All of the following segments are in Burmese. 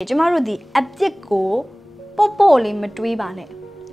ကျမတို့ဒီအပြစ်ကိုပို့ပို့လေးမတွေးပါနဲ့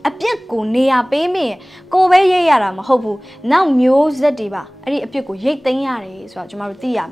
အပြစ်ကိုနေရာပေးမရင်ကိုပဲရိတ်ရတာမဟုတ်ဘူးနောက်မျိုးဆက်တွေပါအဲ့ဒီအပြစ်ကိုရိတ်သိမ်းရတယ်ဆိုတော့ကျမတို့သိရမ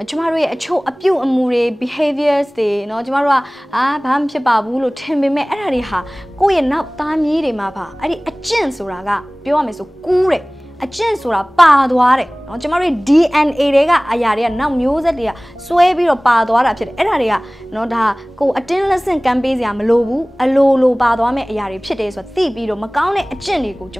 ယ်ကျမတို့ရဲ့အချို့အပြုတ်အမူတွေ behaviors တွေเนาะကျမတို့ကအာဘာမှဖြစ်ပါဘူးလို့ထင်ပေမဲ့အဲ့ဒါတွေဟာကိုယ့်ရဲ့နောက်သားမြေးတွေမှာပါအဲ့ဒီအကျင့်ဆိုတာကပြောရမယ်ဆိုကူးတယ် အကျင့်ဆိုတာပါသွားတယ်เนาะကျမတို့ DNA တွေကအရာတွေကနောက်မျိုးဆက်တွေကစွဲပြီးတော့ပါသွားတာဖြစ်တယ်အဲ့ဒါတွေကเนาะဒါကိုအတင်းလက်ဆင့်ကမ်းပေးစရာမလိုဘူးအလိုလိုပါသွားမဲ့အရာတွေဖြစ်တယ်ဆိုတော့သိပြီးတော့မကောင်းတဲ့အကျင့်တွေကိုကျ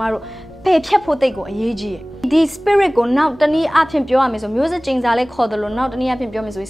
မတို့ပယ်ဖြတ်ဖို့တိတ်ကိုအရေးကြီးတယ်ဒီ spirit ကိုနောက်တနည်းအားဖြင့်ပြောရမယ်ဆိုမျိုးဆက်ကျင်စာလဲခေါ်တယ်လို့နောက်တနည်းအားဖြင့်ပြောမယ်ဆို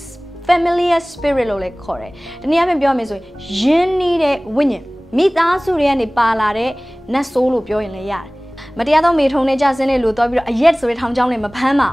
familiar spirit လို့လည်းခေါ်တယ်တနည်းအားဖြင့်ပြောရမယ်ဆိုရင်းနှီးတဲ့ဝိညာဉ်မိသားစုတွေကနေပါလာတဲ့နတ်ဆိုးလို့ပြောရင်လည်းရတယ် မတရားသောမေထုံနဲ့ကြဆင်းတဲ့လူတော့ပြီးတော့အရက်ဆိုတဲ့ထောင်ချောင်းနဲ့မဖမ်းပါ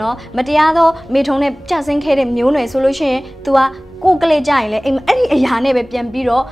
နော်မတရားသောမေထုံနဲ့ကြဆင်းခဲ့တဲ့မျိုးနွယ်ဆိုလို့ရှိရင် तू ကကိုယ်ကလေးကြရင်လေအဲ့အဲ့ဒီအရာနဲ့ပဲပြန်ပြီးတော့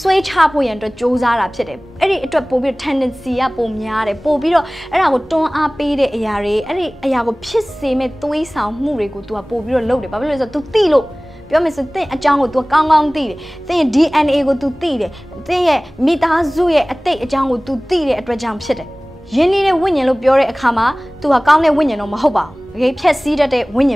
ဆွေးချဖို့ရန်အတွက်စူးစမ်းတာဖြစ်တယ်အဲ့ဒီအတွက်ပို့ပြီး tendency ကပိုများတယ်ပို့ပြီးတော့အဲ့ဒါကိုတွန်းအားပေးတဲ့အရာတွေအဲ့ဒီအရာကိုဖြစ်စေမဲ့သွေးဆောင်မှုတွေကို तू ကပို့ပြီးတော့လုပ်တယ်ဘာဖြစ်လို့လဲဆိုတော့ तू သိလို့ပြောမယ်ဆိုသင်အကြောင်းကို तू ကောင်းကောင်းသိတယ်သင်ရဲ့ DNA ကို तू သိတယ်သင်ရဲ့မိသားစုရဲ့အတိတ်အကြောင်းကို तू သိတဲ့အတွက်ကြောင့်ဖြစ်တယ် ရင်းနှီးတဲ့ဝိညာဉ်လို့ပြောတဲ့အခါမှာသူဟာကောင်းတဲ့ဝိညာဉ်တော့မဟုတ်ပါဘူးတကယ်ဖြက်စီးတတ်တဲ့ဝိညာ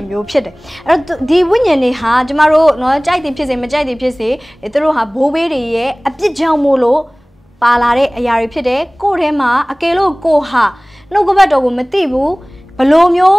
ဉ်မျိုးဖြစ်တယ်အဲ့တော့ဒီဝိညာဉ်တွေဟာကျမတို့နော်ကြိုက်သည်ဖြစ်စေမကြိုက်သည်ဖြစ်စေသူတို့ဟာဘိုးဘေးတွေရဲ့အပြစ်ကြောင့်မို့လို့ပါလာတဲ့အရာတွေဖြစ်တယ်ကိုယ်ထဲမှာအကယ်လို့ကိုဟာနှုတ်ကပတ်တော်ကိုမသိဘူးဘလို့မျိုး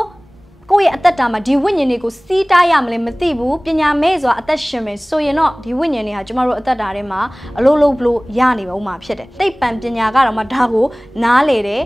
ကိုယ့်ရဲ့အသက်တာမှာဒီဝိညာဉ်တွေကိုစီးတားရမလဲမသိဘူးပညာမဲ့စွာအသက်ရှင်မယ်ဆိုရင်တော့ဒီဝိညာဉ်တွေဟာကျမတို့အသက်တာထဲမှာအလုံးလုံးလို့ရနေပါဦးမှာဖြစ်တယ်သိပ္ပံပညာကတော့မှဒါကိုနားလေတယ်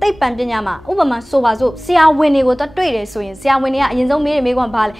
သိပ္ပံပညာမှာဥပမာဆိုပါစို့ဆရာဝန်တွေကိုတော့တွေ့တယ်ဆိုရင်ဆရာဝန်တွေကအရင်ဆုံးမေးတယ်မေးခွန်းဘာလဲ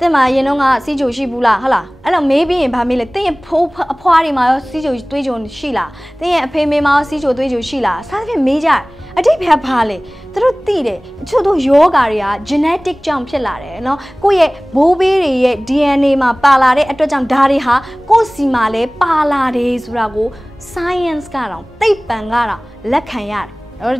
တင်မှာရင်တော့ကစီးချိုရှိဘူးလားဟုတ်လားအဲ့တော့မေးပြီးရင်ဗာမေးလေတင်းရဲ့ဖိုးအဖွားတွေမှာရောစီးချိုတွေးချိုရှိလားတင်းရဲ့အဖေမေမှာရောစီးချိုတွေးချိုရှိလားစသဖြင့်မေးကြအတိတ်ဘက်ဘာလဲသူတို့သိတယ်အချို့တို့ယောဂါတွေက genetic ကြောင့်ဖြစ်လာတယ်เนาะကိုယ့်ရဲ့ဘိုးဘေးတွေရဲ့ DNA မှာပါလာတဲ့အတွက်ကြောင့်ဒါတွေဟာကိုယ့်စီမှာလည်းပါလာတယ်ဆိုတာကို science ကတော့သိပ္ပံကတော့လက်ခံရတယ်အဲ့ တော့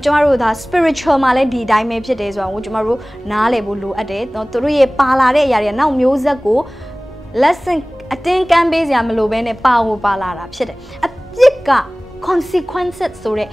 ကျမတို့ဒါ spiritual မှာလည်းဒီအတိုင်းပဲဖြစ်တယ်ဆိုတာကိုကျမတို့နားလည်ဖို့လိုအပ်တယ်။သူတို့ရဲ့ပါလာတဲ့အရာတွေကနောက်မျိုးဆက်ကို lesson အတင်းကမ်းပေးစရာမလိုဘဲနဲ့ပါဝပါလာတာဖြစ်တယ်။အပြစ်က consequences ဆိုတဲ့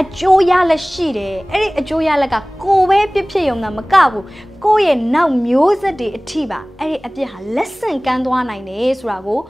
အကျိုးရလက်ရှိတယ်။အဲ့ဒီအကျိုးရလက်ကကိုပဲပြစ်ဖြစ်ရုံသာမကဘူး။ကိုရဲ့နောက်မျိုးဆက်တွေအထိပါအဲ့ဒီအပြစ်ဟာ lesson ကမ်းသွားနိုင်တယ်ဆိုတာကို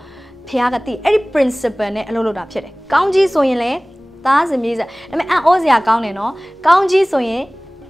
ဖះကသိအဲ့ဒီ principle နဲ့အလုပ်လုပ်တာဖြစ်တယ်။ကောင်းကြီးဆိုရင်လည်း သားသမီးစဒါပေမဲ့အံ့ဩစရာကောင်းတယ်နော်ကောင်းကြီးဆိုရင်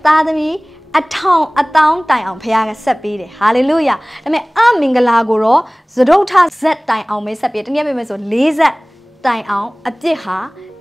သားသမီးအထောင်အတောင်းတိုင်အောင်ဖခင်ကဆက်ပေးတယ်ဟာလေလုယာဒါပေမဲ့အမင်္ဂလာကိုတော့သဒုဋ္ဌဇက်တိုင်အောင်ပဲဆက်ပေးတနည်းပြောမယ်ဆို၄ဇက်တိုင်အောင်အပြစ်ဟာ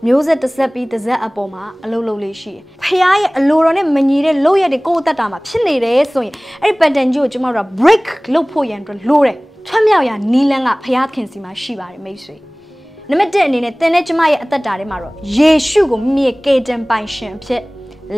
မျိုးဆက်တစ်ဆက်ပြီးတစ်ဆက်အပေါ်မှာအလုံးလုံးလေးရှိတယ်။ဖះရဲ့အလိုတော်နဲ့မညီတဲ့လို့ရက်တွေကိုယ်တက်တာမှာဖြစ်နေတယ်ဆိုရင်အဲ့ဒီ pattern ကြီးကိုကျွန်တော်တို့ break လုပ်ဖို့ရန်အတွက်လိုတယ်။ထွတ်မြောက်ရာနီလန်းကဖះခင်စီမှာရှိပါတယ်မိတ်ဆွေ။ နံပါတ်1အနေနဲ့သင်နဲ့ကျမရဲ့အသက်တာထဲမှာတော့ယေရှုကိုမိမိရဲ့ကေတံပိုင်ရှင်အဖြစ်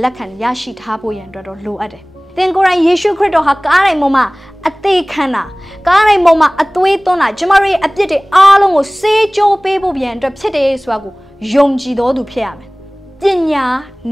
လက်ခံရရှိထားဖို့ရန်အတွက်တော့လိုအပ်တယ်။သင်ကိုယ်တိုင်ယေရှုခရစ်တော်ဟာကားတိုင်းပေါ်မှာအသေးခံတာကားတိုင်းပေါ်မှာအသွေးသွန်းတာကျမတို့ရဲ့အပြစ်တွေအားလုံးကိုစေးကြိုးပေးဖို့ပြန်အတွက်ဖြစ်တယ်ဆိုတာကိုယုံကြည်တော်သူဖြစ်ရမယ်။ပညာ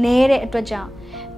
နဲတဲ့အတွက်ကြောင့်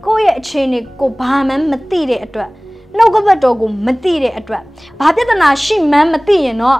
ကိုယ့်ရဲ့အခြေအနေကိုဘာမှမသိတဲ့အတွက်နှုတ်ကပတ်တော်ကိုမသိတဲ့အတွက်ဘာပြဿနာရှိမှန်းမသိရင်တော့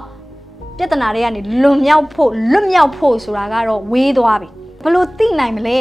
ပြဿနာတွေကနေလွန်မြောက်ဖို့လွတ်မြောက်ဖို့ဆိုတာကတော့ဝေးသွားပြီဘလို့သိနိုင်မလဲ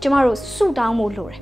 ကျမတို့ဆူတောင်းဖို့လိုတယ်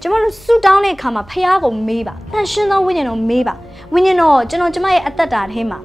ကျမတို့ဆူတောင်းတဲ့အခါမှာဖះကိုမေးပါတန်ရှင်းသောဝိညာဉ်တော်မေးပါဝိညာဉ်တော်ကျွန်တော်ကျမရဲ့အသက်တာထဲမှာ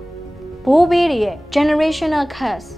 ဘိုးဘေးတွေရဲ့ generational curse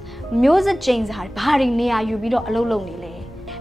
မျိုးဆက်ကျိန်စာဘာတွေနေရာယူပြီးတော့အလုပ်လုပ်နေလဲ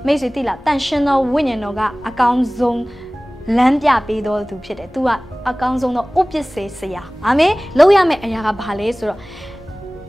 မိတ်ဆွေသိလားတန်ရှင်းသောဝိညာဉ်တော်ကအကောင်းဆုံး လမ်းပြပေးတော်သူဖြစ်တယ်။ तू ကအကောင်းဆုံးသောဥပ္ပစေဆရာ။အာမင်။လုပ်ရမယ့်အရာကဘာလဲဆိုတော့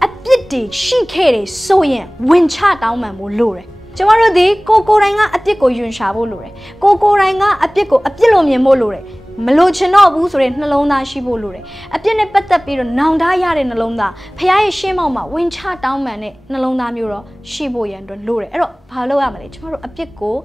အပြစ်တွေရှိခဲ့တယ်ဆိုရင်ဝင်ချတောင်းပန်ဖို့လိုတယ်။ကျမတို့ဒီကိုကိုတိုင်းကအပြစ်ကိုယွင်ရှာဖို့လိုတယ်။ကိုကိုတိုင်းကအပြစ်ကိုအပြစ်လိုမြင်ဖို့လိုတယ်။မလို့ချင်တော့ဘူးဆိုတဲ့နှလုံးသားရှိဖို့လိုတယ်။အပြစ်နဲ့ပတ်သက်ပြီးတော့နောင်တရတဲ့နှလုံးသားဖခင်ရဲ့ရှင်းမောက်မှာဝင်ချတောင်းပန်တဲ့နှလုံးသားမျိုးတော့ရှိဖို့ရန်အတွက်လိုတယ်။အဲ့တော့ဘာလုပ်ရမလဲ။ကျမတို့အပြစ်ကို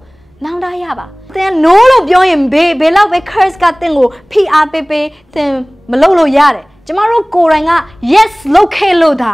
နောင်တရပါသင် no လို့ပြောရင်ဘေးဘေးလောက်ပဲ curse ကသင်ကိုဖိအားပေးပေးသင်မလုပ်လို့ရတယ်ကျမတို့ကိုယ်တိုင်က yes လုပ်ခဲ့လို့ဒါ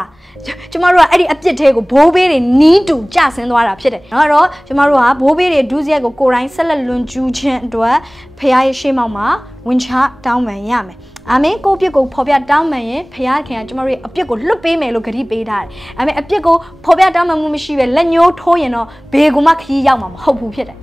ကျမတို့ကအဲ့ဒီအပြစ်သေးကိုဘိုးဘေးတွေနီးတူကြဆင်းသွားတာဖြစ်တယ်။နော်တော့ကျမတို့ကဘိုးဘေးတွေဒုစရိုက်ကိုကိုယ်တိုင်ဆက်လက်လွန်ကျူးခြင်းအတွက်ဖခင်ရဲ့ရှေ့မှောက်မှာဝင်ချတောင်းပန်ရမယ်။အာမင်ကိုယ့်အပြစ်ကိုဖော်ပြတောင်းပန်ရင်ဖခင်ကကျမတို့ရဲ့အပြစ်ကိုလွတ်ပေးမယ်လို့ဂရုပေးထားတယ်အာမင်အပြစ်ကိုဖော်ပြတောင်းပန်မှုမရှိပဲလက်ညှိုးထိုးရင်တော့ဘေကူမှခရီးရောက်မှာမဟုတ်ဘူးဖြစ်တယ်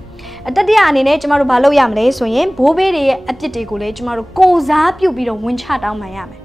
အတတိယအနေနဲ့ကျမတို့ဘာလုပ်ရမလဲဆိုရင်ဘိုးဘေးတွေရဲ့အပြစ်တွေကိုလည်းကျမတို့ကိုစားပြုတ်ပြီးတော့ဝင်ချတောင်းပန်ရမယ်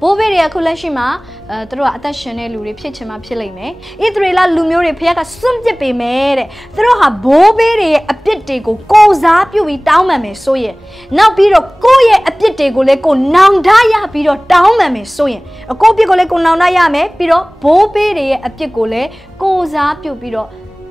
ဘိုးဘေးတွေအခုလက်ရှိမှာအဲသူတို့ကအသက်ရှင်တဲ့လူတွေဖြစ်ချင်မှဖြစ်လိမ့်မယ်။ဣသရေလလူမျိုးတွေဖခင်ကစွန့်ပစ်ပေမဲ့တဲ့။သူတို့ဟာဘိုးဘေးတွေရဲ့အပြစ်တွေကိုကိုစားပြုပြီးတောင်းပန်မယ်ဆိုရင်နောက်ပြီးတော့ကိုယ့်ရဲ့အပြစ်တွေကိုလည်းကိုနောင်တရပြီးတော့တောင်းပန်မယ်ဆိုရင်အကိုအပြစ်ကိုလည်းကိုနောင်တရမယ်ပြီးတော့ဘိုးဘေးတွေရဲ့အပြစ်ကိုလည်းကိုစားပြုပြီးတော့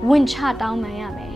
ဝင်ချတောင်းပန်ရမယ်။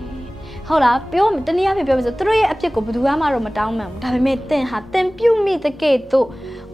ဟုတ်လားပြောတနည်းအားဖြင့်ပြောမယ်ဆိုသူတို့ရဲ့အပြစ်ကိုဘယ်သူမှတော့မတောင်းပန်ဘူးဒါပေမဲ့သင်ဟာသင်ပြုမိတဲ့ကဲ့သို့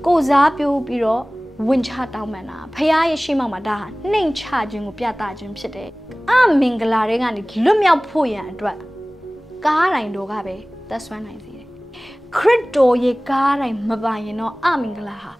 ကိုစားပြုပြီးတော့ဝင်ချတောင်းပန်တာဖခင်ရဲ့ရှိမှောက်မှာဒါဟာနှိမ်ချခြင်းကိုပြသခြင်းဖြစ်တယ်။အမင်္ဂလာတွေကနေလွတ်မြောက်ဖို့ရန်အတွက်ကားတိုင်းတို့ကပဲသက်ဆွမ်းနိုင်စေတယ်။ခရစ်တော်ရဲ့ကားတိုင်းမပိုင်ရင်တော့အမင်္ဂလာဟာ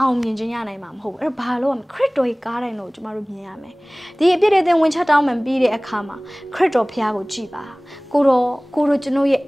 အောင်မြင်ခြင်းရနိုင်မှာမဟုတ်ဘူးအဲ့တော့ဘာလို့ခရစ်တော်ရဲ့ကားတိုင်းလို့ကျမတို့မြင်ရမယ်ဒီအပြစ်တွေသင်ဝင်ချတောင်းမှန်ပြီးတဲ့အခါမှာခရစ်တော်ဖခင်ကိုကြည်ပါကိုတော့ကိုတို့ကျွန်တော်ရဲ့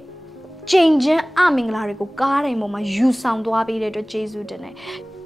ချိန်ချင်းအမင်္ဂလာတွေကိုကားတိုင်းပေါ်မှာယူဆောင်သွားပေးတဲ့အတွက်ယေရှုတင်တယ်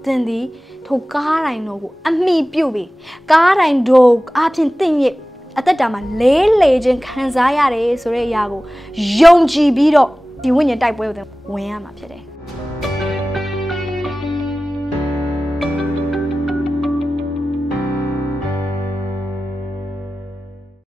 သင်သည်ထိုကားတိုင်းတော်ကိုအမိပြုတ်ပြီးကားတိုင်းတော်အပြင်သင်ရဲ့အသက်တာမှာလဲလေခြင်းခံစားရတယ်ဆိုတဲ့အရာကိုယုံကြည်ပြီးတော့ဒီဝိညာဉ်တိုက်ပွဲကိုသင်ဝင်ရမှာဖြစ်တယ်